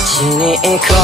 街に行こう。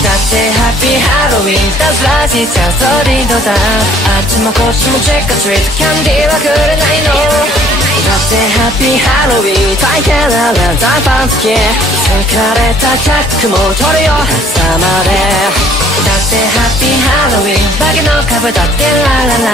だってハッピーハロウィンたずらしちゃうストリートだあっちもこっちもチェックトリートキャンディーはくれないの。だってハッピーハロウィン大変なランタンパン付き疲れたチャックも取るよ朝までだってハッピーハロウィン化けの株だってラララ。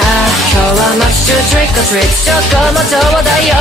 今日は街中トリックトリックチョコもちょうだいよ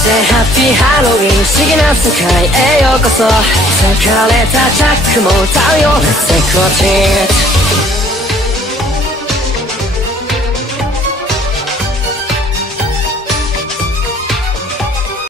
ハッピーハロウィン不思議な世界へようこそ。疲れたチャックも歌うよ。Let's take a